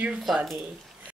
You're funny.